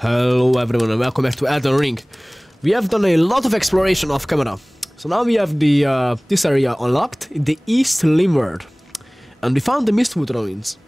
Hello everyone and welcome back to Elden Ring. We have done a lot of exploration off camera. So now we have the uh, this area unlocked, the East Limgrave. And we found the Mistwood ruins.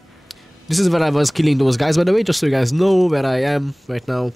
This is where I was killing those guys by the way, just so you guys know where I am right now.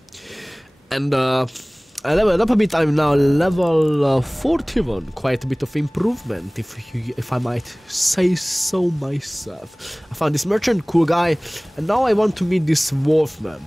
And uh, I leveled up a bit, I'm now level uh, 41, quite a bit of improvement if, you, if I might say so myself. I found this merchant, cool guy, and now I want to meet this wolfman.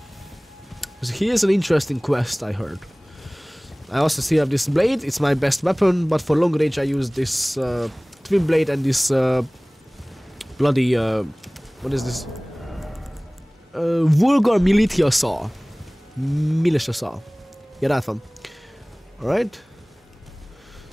So here's an interesting quest I heard. I also still have this blade, it's my best weapon, but for long range I use this uh, twin blade and this uh, bloody, uh, what is this? Uh, vulgar militia saw. Militia saw. Yeah, that one. Alright.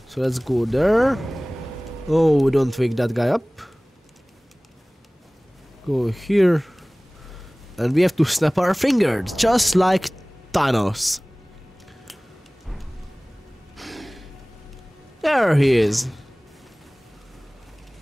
So let's go there. Oh, we don't wake that guy up. Go here. And we have to snap our fingers, just like Thanos. There he is.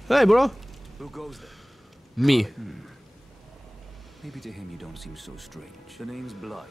Hey, bro. Who goes there? Me. Hmm. Maybe to him you don't seem so strange. The name's Blaidd.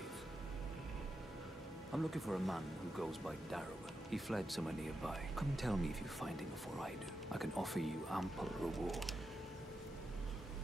I'm looking for a man who goes by Darriwil. He fled somewhere nearby. Come tell me if you find him before I do. I can offer you ample reward.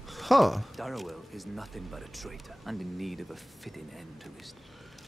Huh. Darriwil is nothing but a traitor, and in need of a fitting end to his...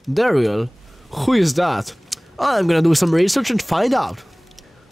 Daryl? Who is that? I'm gonna do some research and find out.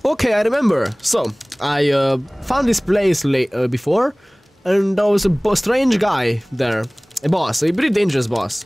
Okay, I remember. So, I uh, found this place uh, before, and there was a strange guy there. A boss, a pretty dangerous boss.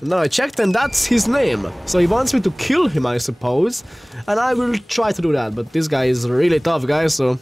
And now I checked and that's his name. So he wants me to kill him, I suppose. And I will try to do that, but this guy is really tough, guys, so...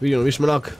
We gonna wish me luck.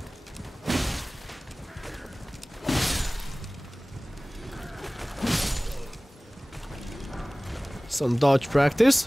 Some dodge practice.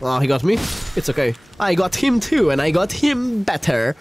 Oh, he got me. It's okay. I got him too, and I got him better.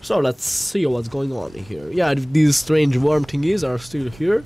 So let's see what's going on here. Yeah, these strange worm thingies are still here.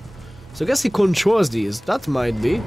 So I guess he controls these. That might be.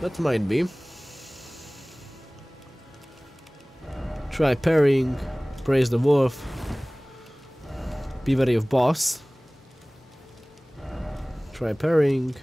That might be. Try parrying. Praise the wolf. Be wary of boss. Try parrying.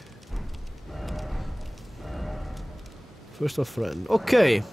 First of friend. Okay.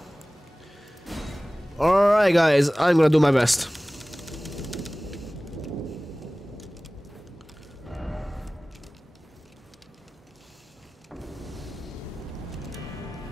Alright guys, I'm gonna do my best.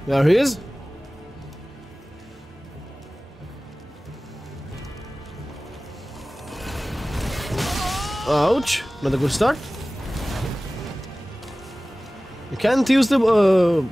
There he is. Ouch. Not a good start. You can't use the... Uh...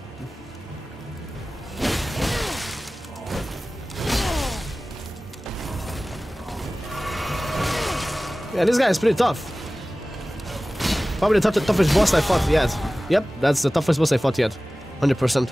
Yeah, this guy is pretty tough. Probably the toughest boss I fought yet. Yep, that's the toughest boss I fought yet. 100%.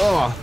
Oh.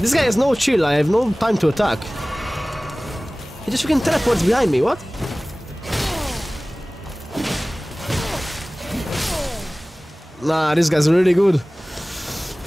This guy has no chill, I have no time to attack. He just freaking teleports behind me, what? Nah, this guy's really good.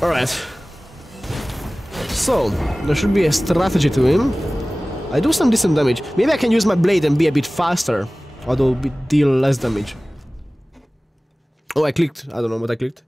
Alright. So, there should be a strategy to him. I do some decent damage. Maybe I can use my blade and be a bit faster. Although deal less damage. Oh, I clicked. I don't know what I clicked.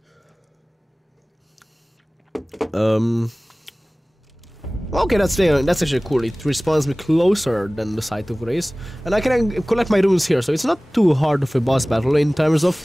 Um. Okay, that's that's actually cool. It respawns me closer than the site of grace, and I can collect my runes here, so it's not too hard of a boss battle in terms of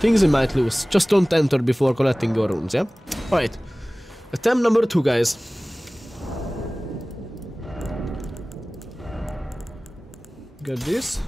things you might lose. Just don't enter before collecting your runes, yeah? Alright. Attempt number two, guys. Get this.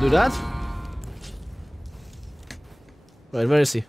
Do that. Right, where is he?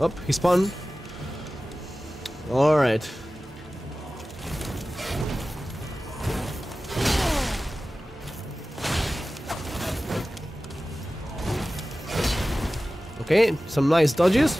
Up, he spawned. Alright. Okay, some nice dodges.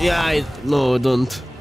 Yeah, I... no, don't.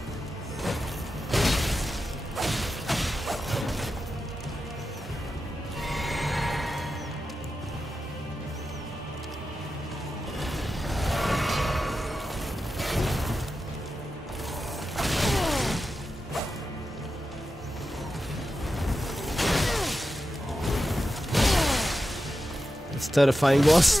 Terrifying, boss.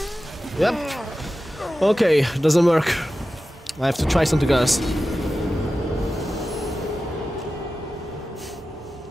Yep. Okay, doesn't work. I have to try something else.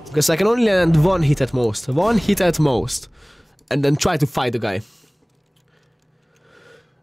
Because I can only land one hit at most. One hit at most. And then try to fight the guy.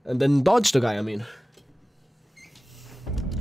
And then dodge the guy, I mean.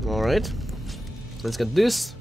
Alright. Let's get this.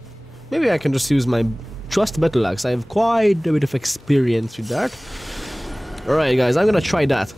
Maybe I can just use my trust battle axe. I have quite a bit of experience with that. Alright guys, I'm gonna try that.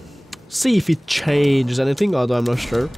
See if it changes anything, although I'm not sure.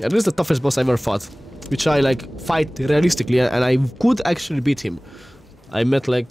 Yeah, this is the toughest boss I ever fought. Which I like fight realistically and I could actually beat him. I met like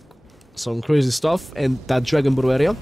some crazy stuff and that Dragonbarrow area.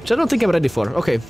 Which I don't think I'm ready for. Okay.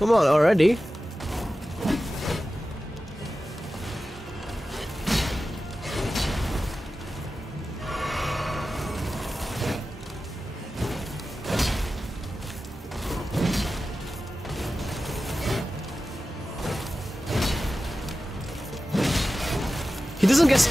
Come on already.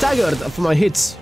Staggered for my hits.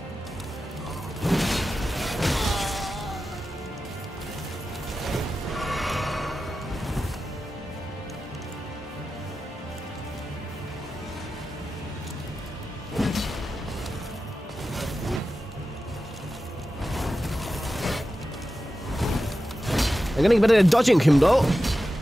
I'm getting better at dodging him though.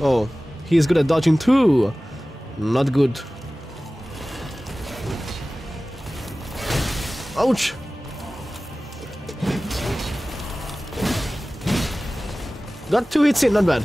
Oh, he's good at dodging too. Not good. Ouch! Got two hits in, not bad.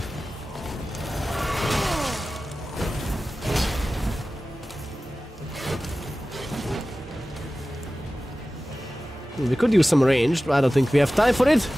We could use some range, but I don't think we have time for it.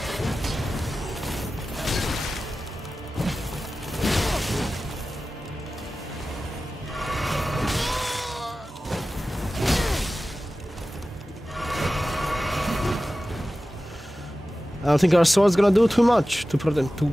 I don't think our sword's gonna do too much to protect to.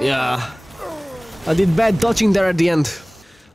Yeah. I did bad dodging there at the end.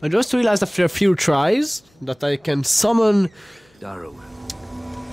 I just realized after a few tries that I can summon Darrow,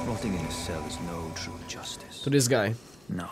rotting in a cell is no true justice. to this guy. No.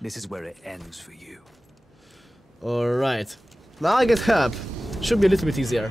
This is where it ends for you. Alright. Now I get help. Should be a little bit easier.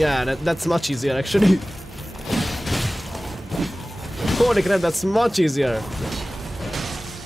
Yeah, that, that's much easier actually. Holy crap, that's much easier.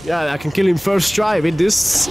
Yeah, I can kill him first try with this.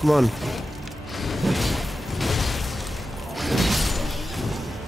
Come on.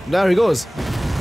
There he goes.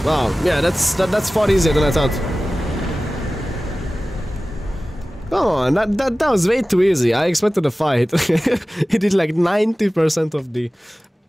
Wow, yeah, that's that, that's far easier than I thought. Come on, that, that, that was way too easy. I expected a fight. he did like 90% of the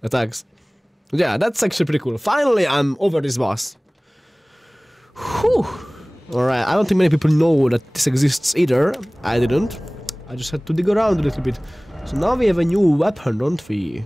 attacks. Yeah, that's actually pretty cool. Finally, I'm over this boss. Whew. Alright, I don't think many people know that this exists either. I didn't. I just had to dig around a little bit. So now we have a new weapon, don't we?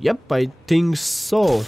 Yep, I think so.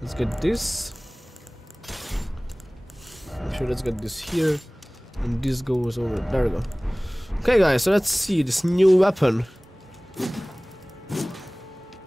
Let's get this. Actually, let's get this here. And this goes over. There we go. Okay, guys, so let's see this new weapon.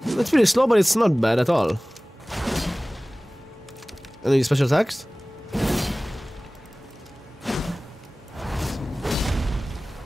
It's pretty slow, but it's not bad at all. Any special attacks?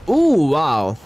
Ooh, wow.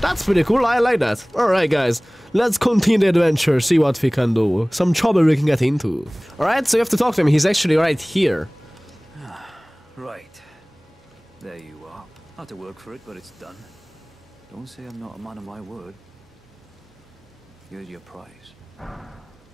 That's pretty cool, I like that. Alright guys, let's continue the adventure, see what we can do. Some trouble we can get into. Alright, so you have to talk to him, he's actually right here. Right. There you are. Had to work for it, but it's done. Don't say I'm not a man of my word. Here's your prize.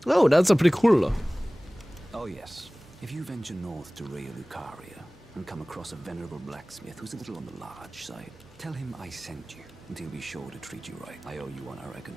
Oh, that's a pretty cool. Look. Oh yes. If you venture north to Raya Lucaria and come across a venerable blacksmith who's a little on the large side, tell him I sent you, and he'll be sure to treat you right. I owe you one, I reckon.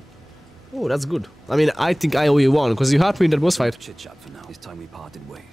Oh, that's good. I mean, I think I owe you one, because you helped me in that boss fight. Chit chat for now. It's time we parted ways.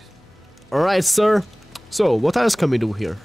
Alright, sir. So, what else can we do here?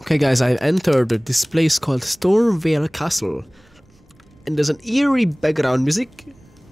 Okay, guys, I've entered this place called Stormveil Castle. And there's an eerie background music,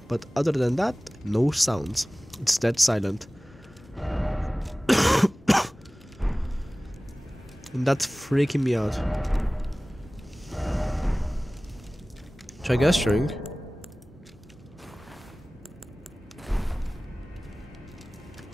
but other than that, no sounds. It's dead silent. and that's freaking me out. Try gesturing.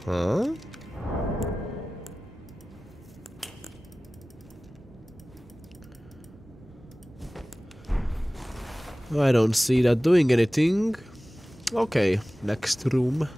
Huh? I don't see that doing anything. Okay, next room.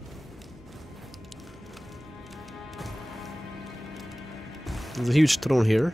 There's a huge throne here.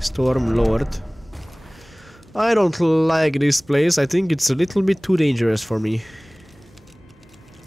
Storm Lord. I don't like this place. I think it's a little bit too dangerous for me.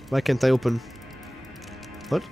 Why can't I open? What?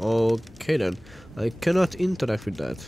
Okay then. I cannot interact with that.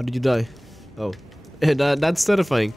How did you die? Oh. that, that's terrifying.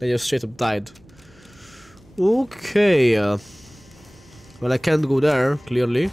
They just straight up died. Okay. Uh, well, I can't go there, clearly.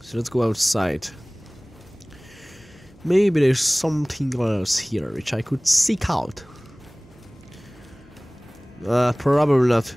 So let's go outside. Maybe there's something else here which I could seek out. Uh, probably not.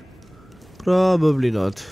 Probably not.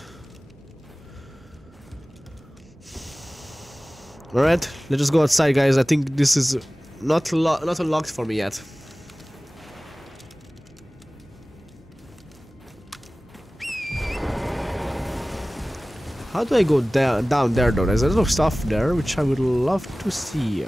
Alright, let's just go outside guys. I think this is not not unlocked for me yet. How do I go down down there though? There's a lot of stuff there which I would love to see.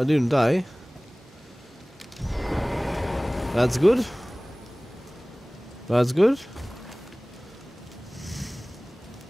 I didn't die. That's good. That's good.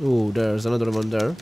Ooh, there's another one there.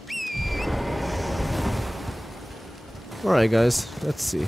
Alright guys, let's see.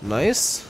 Nice.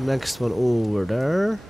Next one over there.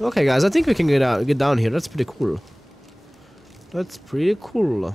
Okay guys, I think we can get out get down here. That's pretty cool. That's pretty cool.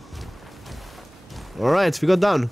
Alright, we got down.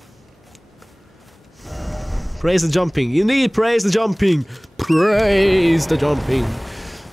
Praise the jumping. Indeed, praise the jumping. Praise the jumping.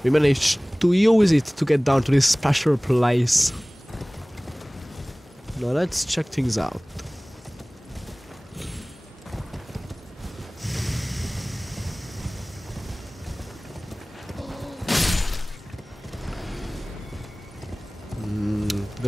We managed to use it to get down to this special place. Now let's check things out.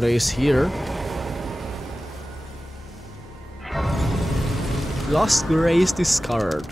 Grace here. Lost Grace discard.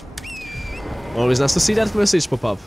Always nice to see that message pop up.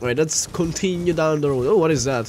Alright, let's continue down the road. Oh, what is that?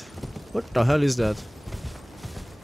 What the hell is that?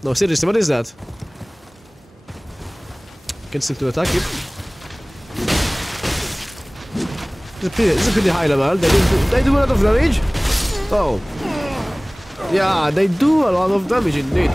No, seriously, what is that? Can seem to attack it. It's a pretty, it's a pretty high level. They do, they do a lot of damage. Oh. Yeah, they do a lot of damage indeed.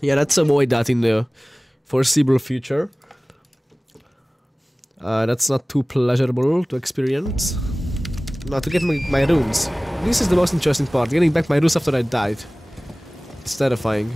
Yeah, let's avoid that in the foreseeable future. Uh, that's not too pleasurable to experience. Now to get my, my runes. This is the most interesting part, getting back my runes after I died. It's terrifying.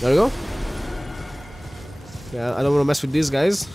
There we go. Yeah, I don't want to mess with these guys.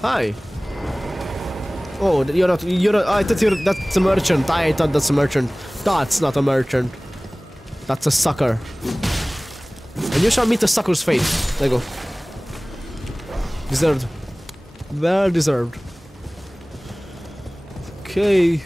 Hi. Oh, you're not. You're. Not, I thought you're. That's a merchant. I thought that's a merchant. That's not a merchant. That's a sucker. And you shall meet the sucker's fate. There you go. Deserved. Well deserved. Okay.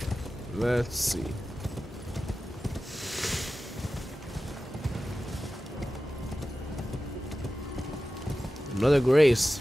Let's see. Another grace.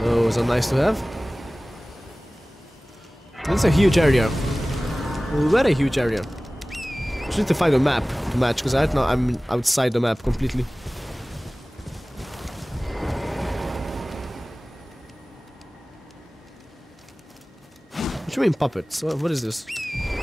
Those are nice to have. That's a huge area. Very huge area. Just need to find a map to match, because right now I'm outside the map completely. What do you mean puppets? What, is this?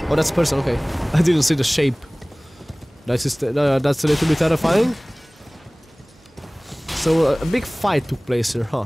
Oh, that's a person, okay. I didn't see the shape. That's just, uh, that's a little bit terrifying. So uh, a big fight took place here, huh?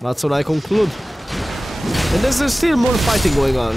That's what I conclude. And there's still more fighting going on.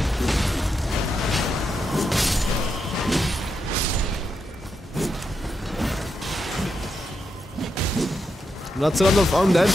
That's a lot of undead.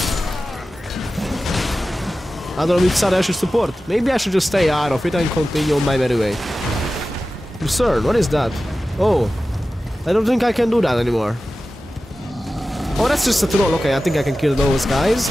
I don't know which side I should support. Maybe I should just stay out of it and continue on my merry way. Lucerne, what is that? Oh, I don't think I can do that anymore. Oh, that's just a troll. Okay, I think I can kill those guys.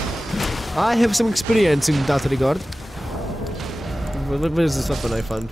I have some experience in that regard. Where is this weapon I found?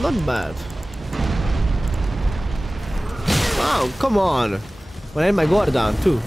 Not bad. Wow, come on. Well, I had my guard down too.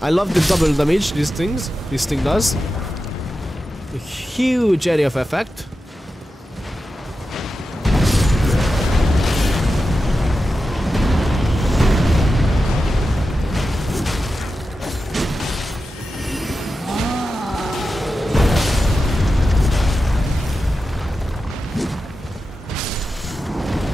I love the double damage these things, this thing does. A huge area of effect.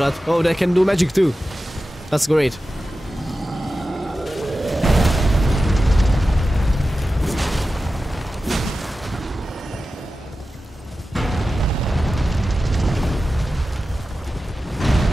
That. Oh, they can do magic too. That's great.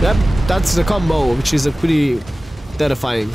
Yep, that's the combo, which is a pretty terrifying.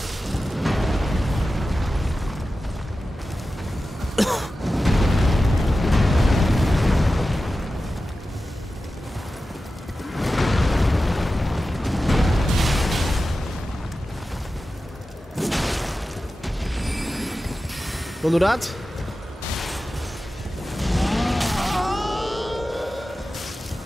Do that.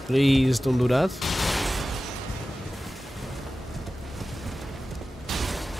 Please don't do that.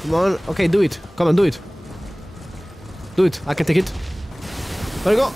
Come on. Okay, do it. Come on, do it. Do it. I can take it. There we go.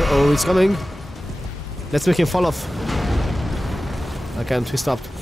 Uh oh, he's coming. Let's make him fall off. I can't. He stopped.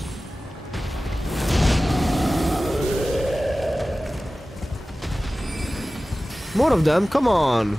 More of them? Come on.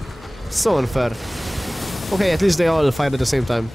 So unfair. Okay, at least they all fight at the same time.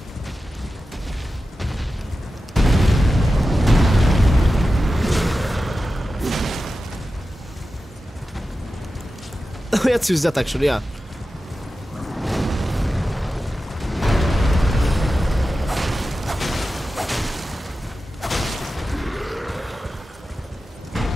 Let's use that actually, yeah.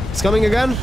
He's coming again?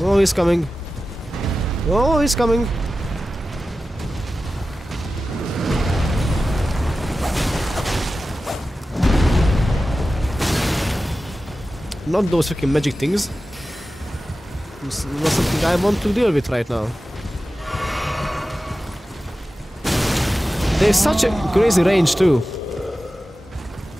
Oh, he's coming. Oh, he's coming. Not those fucking magic things. It's not something I want to deal with right now. There's such a crazy range too.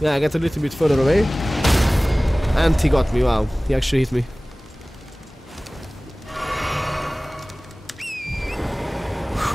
Yeah, I get a little bit further away. And he got me, wow. He actually hit me.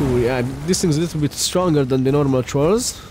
Whew, yeah, this thing's a little bit stronger than the normal trolls.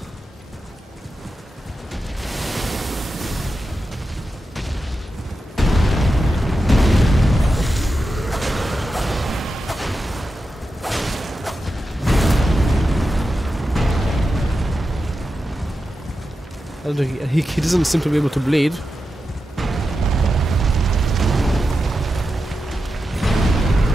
He, he doesn't seem to be able to bleed.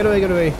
Get away, get away.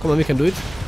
Come on, we can do it.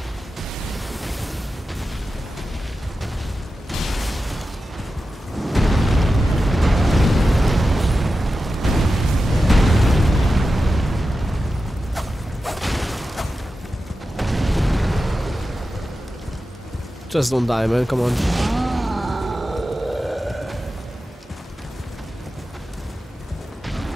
Just don't die, man. Come on.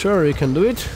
Sure, you can do it.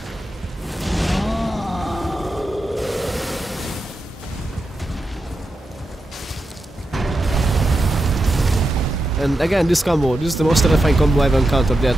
And again, this combo, this is the most terrifying combo I've encountered yet.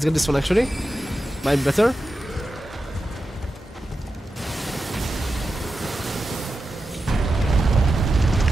Let's get this one actually. Might be better.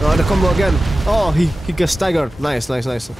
Oh, the combo again. Oh, he, he gets staggered. Nice, nice, nice.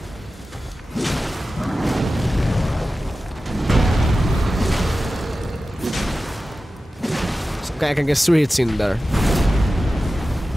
Okay, I can get three hits in there.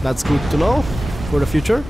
That's good to know for the future.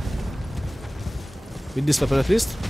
With this weapon at least.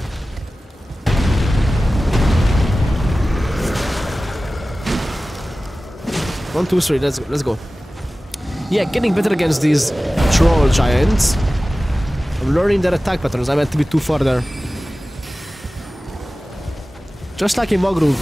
One, two, three. Let's let's go. Yeah, getting better against these troll giants. I'm learning their attack patterns. I meant to be too far there. Just like in Mogrul.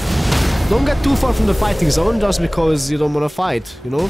Don't get too far from the fighting zone just because you don't want to fight, you know?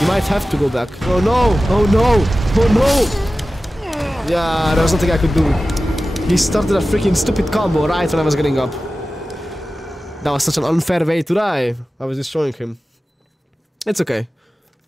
You might have to go back. Oh no! Oh no! Oh no! Yeah, there was nothing I could do. He started a freaking stupid combo right when I was getting up. That was such an unfair way to die. I was destroying him. It's okay.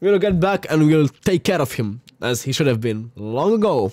We'll get back and we'll take care of him, as he should have been long ago.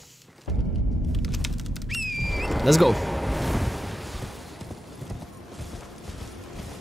Let's go.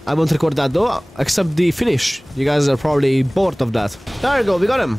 I won't record that though, except the finish. You guys are probably bored of that. There we go, we got him.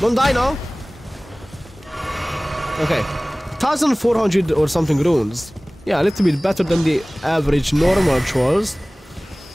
Don't die now. Okay. 1400 or something runes. Yeah, a little bit better than the average normal trolls.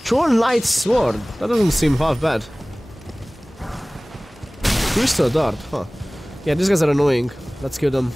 Troll Light Sword. That doesn't seem half bad. Crystal Dart, huh. Yeah, these guys are annoying. Let's kill them.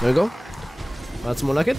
There we go. That's more like it.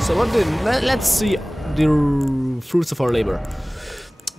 So what did... Let, let's see the fruits of our labor.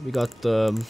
We got um,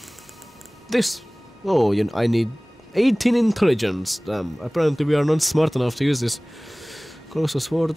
this. Oh, you, know, I need 18 intelligence. Damn, apparently we are not smart enough to use this. Close sword.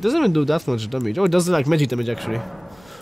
Doesn't even do that much damage. Oh, it does like magic damage actually.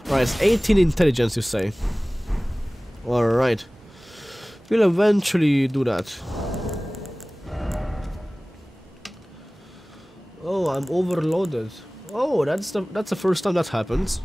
Alright, it's 18 intelligence you say. Alright. We'll eventually do that. Oh, I'm overloaded. Oh, that's the that's the first time that happens.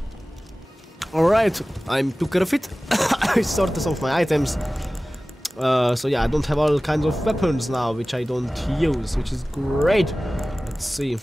Alright, I'm took care of it. I sorted some of my items. Uh, so yeah, I don't have all kinds of weapons now, which I don't use, which is great. Let's see.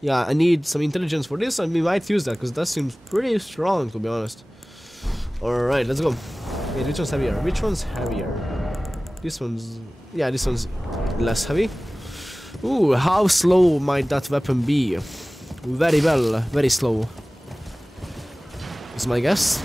Yeah, I need some intelligence for this, and we might use that, because that seems pretty strong, to be honest. Alright, let's go. Wait, which one's heavier? Which one's heavier? This one's... Yeah, this one's less heavy. Ooh, how slow might that weapon be? Very well, very slow. Is my guess.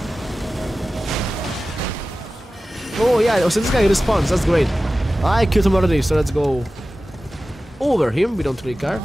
Oh yeah, so this guy responds, that's great. I killed him already, so let's go over him, we don't really care.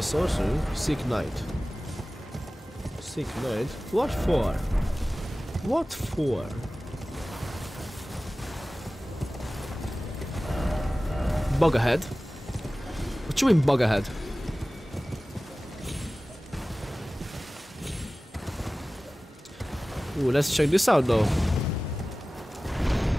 Try sorcery, seek knight. Seek knight? What for? What for? Bug ahead. What you mean bug ahead? Ooh, let's check this out though.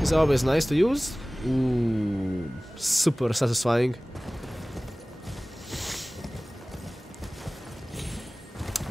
It's always nice to use. Ooh, super satisfying.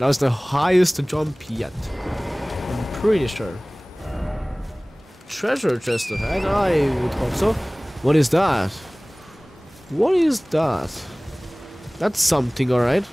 That was the highest jump yet. I'm pretty sure. Treasure chest ahead? I would hope so. What is that? What is that? That's something, alright.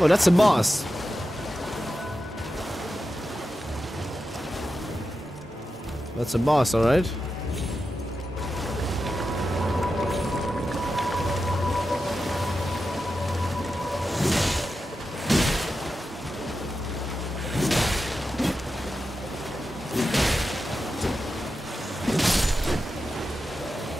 Oh, that's a boss. That's a boss, alright.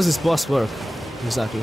Does this boss work? Exactly.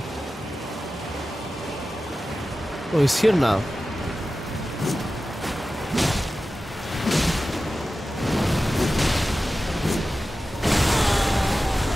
Oh, he's here now.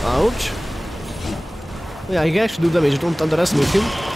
Ouch. Yeah, he can actually do damage, don't underestimate him.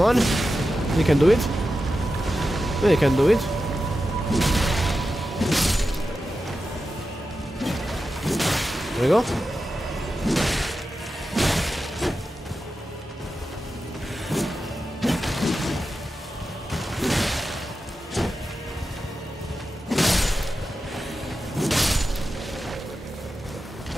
Come on. You can do it. You can do it. There we go.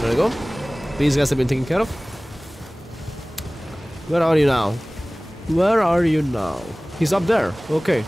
There we go. These guys have been taken care of. Where are you now? Where are you now? He's up there. Okay.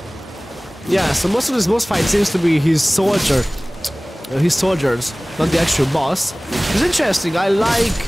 Yeah, so most of this boss fight seems to be his soldier. Uh, his soldiers, not the actual boss. It's interesting. I like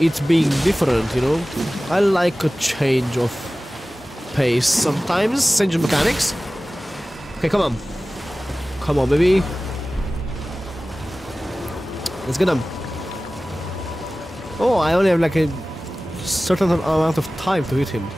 it being different, you know? I like a change of pace sometimes, change of mechanics. Okay, come on. Come on, baby. Let's get him. Oh, I only have like a certain amount of time to hit him.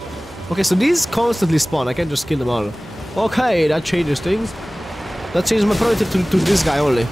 Okay, so these constantly spawn. I can't just kill them all. Okay, that changes things. That changes my priority to, to this guy only.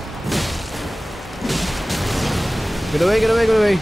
Get away, get away, get away.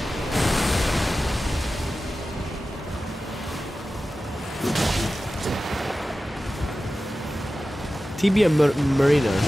Tibia Mar Mariner.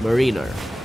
Mariner.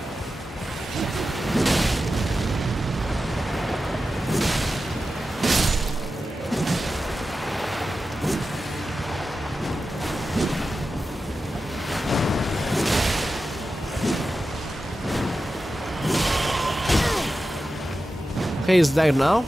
Okay, he's dead now.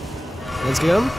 Let's get him.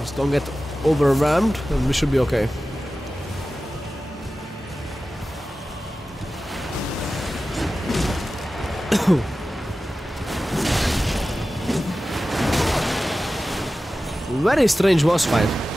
Just don't get overwhelmed and we should be okay. Very strange boss fight.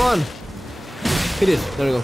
run! Hit it. There we go.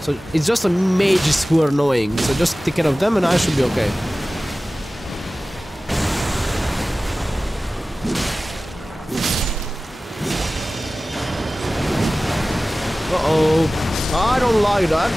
So it's just the mages who are annoying. So just take care of them and I should be okay. Uh-oh. I don't like that.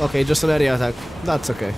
Okay, just an area attack. That's okay.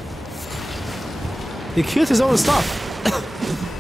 He killed his own stuff.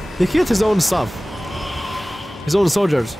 he killed his own stuff. His own soldiers.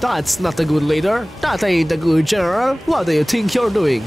That's not a good leader. That ain't a good general. What do you think you're doing?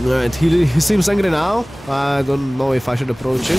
Right, he, he seems angry now. I don't know if I should approach him.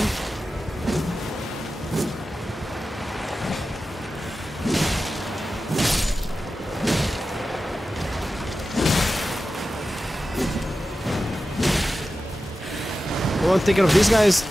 Want to take care of these guys.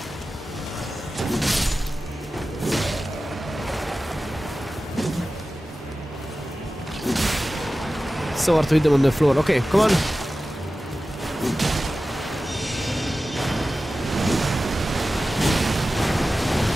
So hard to hit them on the floor. Okay, come on.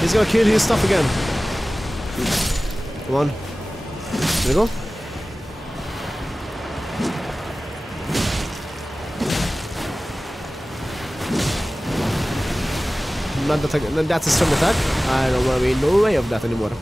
He's gonna kill his stuff again. Come on. There we go. Not that, that's a strong attack. I don't want to be in the way of that anymore.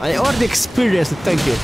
I already experienced it, thank you.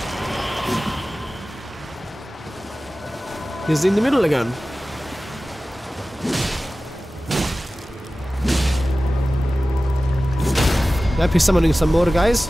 He's in the middle again. Yep, he's summoning some more guys.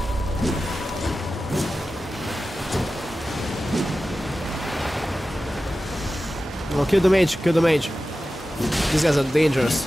Oh, kill the mage, kill the mage. These guys are dangerous.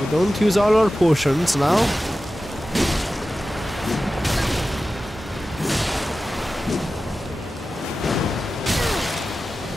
We don't use all our potions now.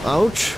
Ouch.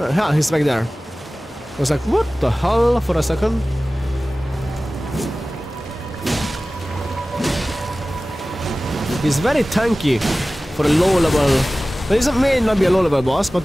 Uh, yeah, he's back there. I was like, what the hell for a second? He's very tanky for a low level. But he may not be a low level boss, but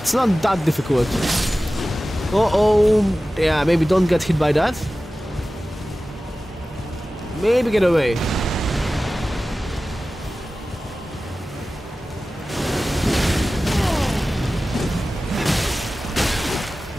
it's not that difficult. Uh oh. Yeah, maybe don't get hit by that. Maybe get away.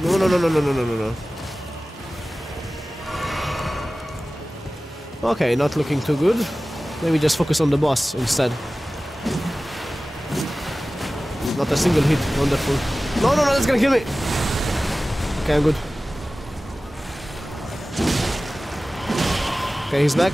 No, no, no, no, no, no, no, no, no. Okay, not looking too good. Maybe just focus on the boss instead. Not a single hit. Wonderful. No, no, no, that's gonna kill me! Okay, I'm good. Okay, he's back.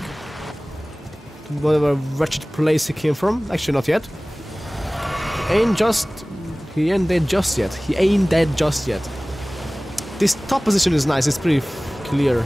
To whatever wretched place he came from. Actually, not yet. Ain't just... He ain't dead just yet. He ain't dead just yet. This top position is nice, it's pretty clear.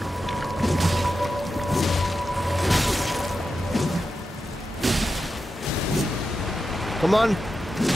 Come on,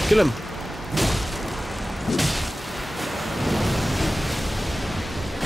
kill him.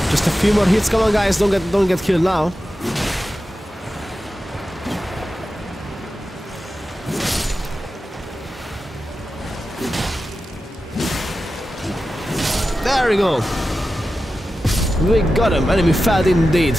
Just a few more hits, come on guys, don't get don't get killed now. There we go. We got him, enemy fat indeed.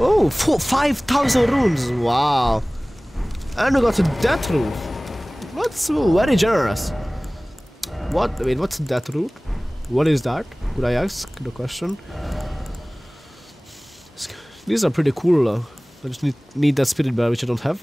Oh, 5,000 runes, wow. And we got a Deathroot. That's very generous. What, wait, what's that root? What is that? Could I ask the question? These are pretty cool though. I just need, need that spirit bear, which I don't have.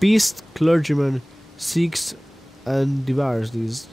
Beast, clergyman, seeks and devours these.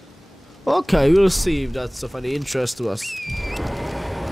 Okay, we'll see if that's of any interest to us.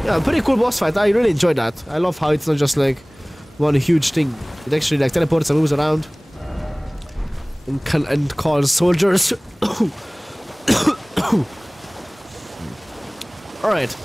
Yeah, pretty cool boss fight. I really enjoyed that. I love how it's not just like one huge thing. It actually like teleports and moves around. And can and calls soldiers. Alright.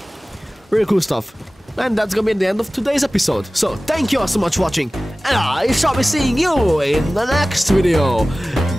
Really cool stuff. And that's gonna be the end of today's episode. So thank you all so much for watching. And I shall be seeing you in the next video.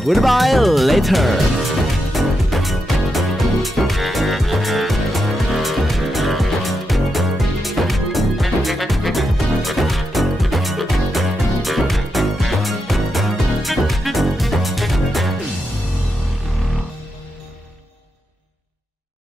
Goodbye later.